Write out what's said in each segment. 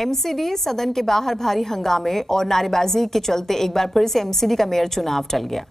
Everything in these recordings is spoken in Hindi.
एमसीडी सदन के बाहर भारी हंगामे और नारेबाजी के चलते एक बार फिर से एमसीडी का मेयर चुनाव टल गया।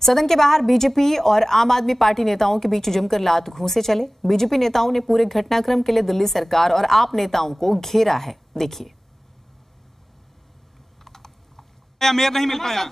सदन के बाहर बीजेपी और आम आदमी पार्टी नेताओं के बीच जमकर लात घूंसे चले। बीजेपी नेताओं ने पूरे घटनाक्रम के लिए दिल्ली सरकार और आप नेताओं को घेरा है। देखिए। मेयर नहीं मिल पाया।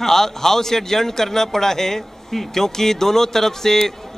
हाँ। हाउस एडजर्न करना पड़ा है क्योंकि दोनों तरफ़ से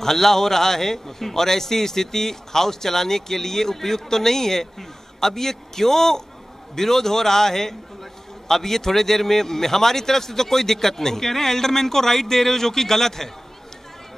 हल्ला हो रहा है और ऐसी स्थिति हाउस चलाने के लिए उपयुक्त तो नहीं है। अब ये क्यों विरोध हो रहा है? अब ये थोड़ी देर में हमारी तरफ़ से तो कोई दिक्कत नहीं। कह रहे हैं एल्डरमैन को राइट दे रहे हो जो कि गलत है।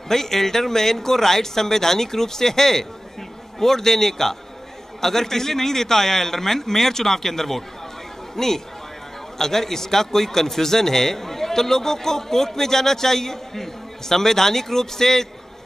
भाई एल्डरमैन को राइट संवैधानिक रूप से है वोट देने का। अगर पहले किसी नहीं देता आया एल्डरमैन मेयर चुनाव के अंदर वोट नहीं अगर इसका कोई कंफ्यूजन है तो लोगों को कोर्ट में जाना चाहिए। संवैधानिक रूप से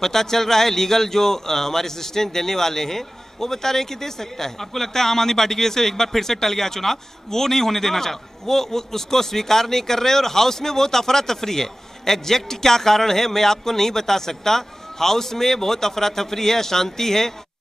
पता चल रहा है लीगल जो हमारे असिस्टेंट देने वाले हैं वो बता रहे हैं कि दे सकता है। आपको लगता है आम आदमी पार्टी की वजह से एक बार फिर से टल गया चुनाव? वो नहीं होने देना चाहता। वो, वो उसको स्वीकार नहीं कर रहे हैं और हाउस में बहुत अफरा तफरी है। एग्जैक्ट क्या कारण है मैं आपको नहीं बता सकता। हाउस में बहुत अफरा तफरी है अशांति है।